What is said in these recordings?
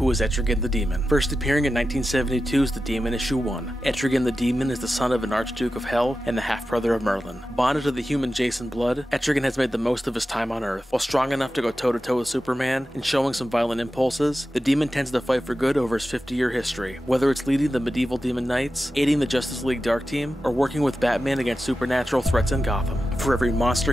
who is Etrigan the Demon. First appearing in 1972's The Demon Issue 1. Etrigan the Demon is the son of an Archduke of Hell and the half-brother of Merlin. Bonded to the human Jason Blood, Etrigan has made the most of his time on Earth. While strong enough to go toe-to-toe with Superman and showing some violent impulses, the Demon tends to fight for good over his 50-year history. Whether it's leading the medieval Demon Knights, aiding the Justice League Dark Team, or working with Batman against supernatural threats in Gotham. For every monster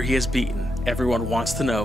he has beaten, everyone wants to know